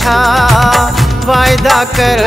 मिठा वायदा कर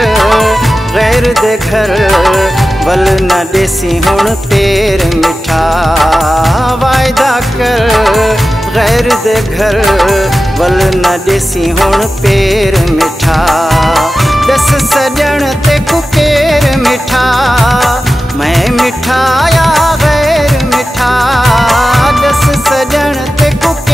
गैर दे घर बल न देसी हुण पेर मिठा। वायदा कर गैर दे घर बल न देसी हुण पेर मिठा। दस सजण ते कुकेर मिठा मैं मिठाया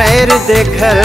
गैर दे घर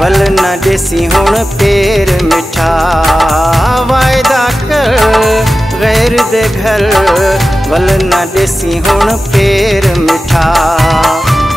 बल न देसी हुण पेर मिठा। वायदा कर गैर दे घर बल न देसी हुण पेर मिठा।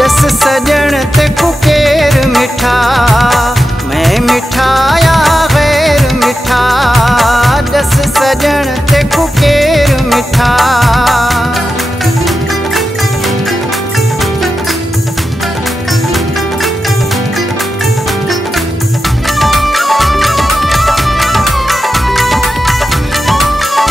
दस सजण ते कुकेर मिठा मैं मिठाया गैर मिठा। दस सजण ते कुकेर मिठा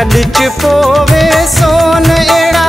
پووي سون اهڙا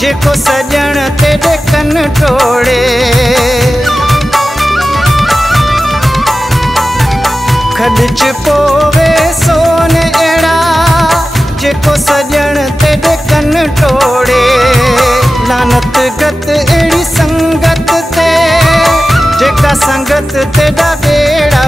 جيڪو سڄڻ تي ڏڪن ٽوڙي. کڏچ پووي سون اهڙا جيڪو سڄڻ تي ڏڪن ٽوڙي. لعنت گت اهڙي سنگت تي جيڪا سنگت تي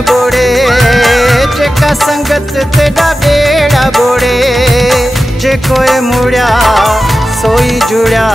بوڙي. جيڪا سنگت تي بوڙي اي مڙيا سوئي جڙيا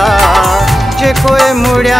جيڪو مڙيا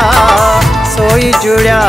سوئي جڙيا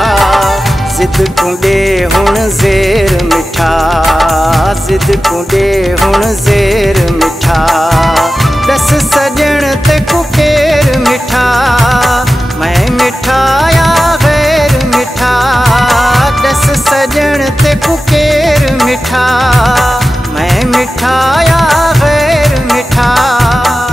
سد ڪنڊي هڻ زير مٺا سد ڪنڊي هڻ زير مٺا دس سجڻ تي ڪڪير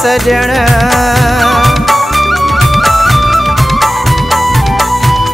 सजण।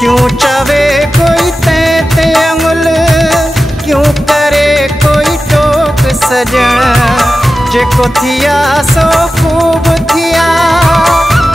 क्यों चावे कोई तैते अंगुल? क्यों करे कोई टोक सजण? जेको खूब थिया।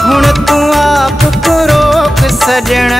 हुण तूं आप रोक सजण।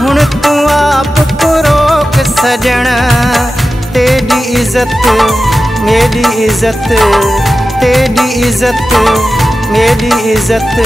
हुण तूं आप रोक सजण। तेरी इज़त इज़त तेरी इज़त मेरी इज़त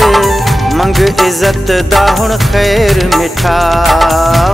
मंग इज़त दा हुण ख़ैर मिठा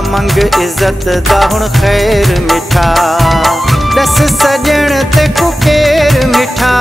मंग इज़त दा हुण ख़ैर मिठा दस सजण ते कुकेर मिठा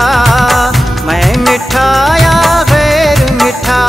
मैं मिठाया गैर मिठा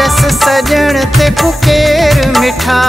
दस सजण ते कुकेर मिठा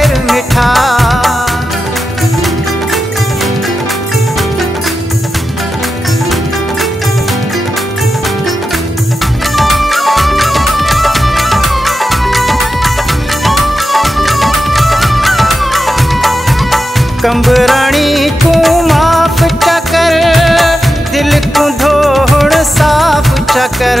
साफ़ चकर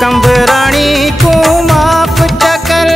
कंबराणी को माफ़ चकर,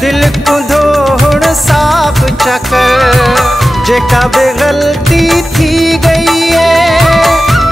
दिल को धोड़ साफ़ चकर। जेका बि ग़लती थी गई है,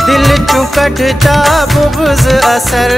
दिल चू कढ चा बुग़्ज़ असर।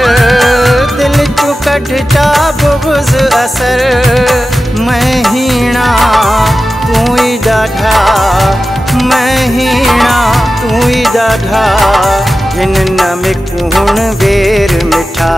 दिल चू कढ चा बुग़्ज़ असर। मैं हीणा तूं ई ॾाढा مين هيڻا تون ئي ڏاڍا. نه ۾ ڪهڻ وير مٺا.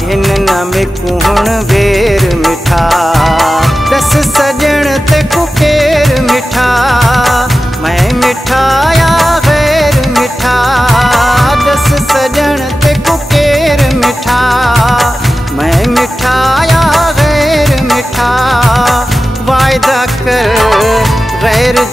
گهن نه ۾ ڪهڻ وير مٺا. دس سجڻ تي ڪڪير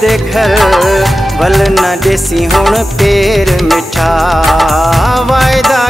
घरु वल न देसी हूं पेर मिठा। वाइदा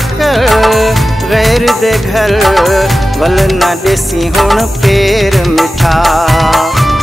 दे घर वल न देसी हूं पेर मिठा।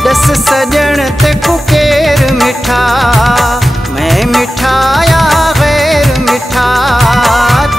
दस सजन ते कुकेर मिठा मैं मिठाया गैर मिठा।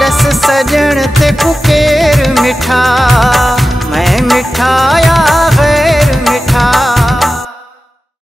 दस सजन ते कुकेर मिठा।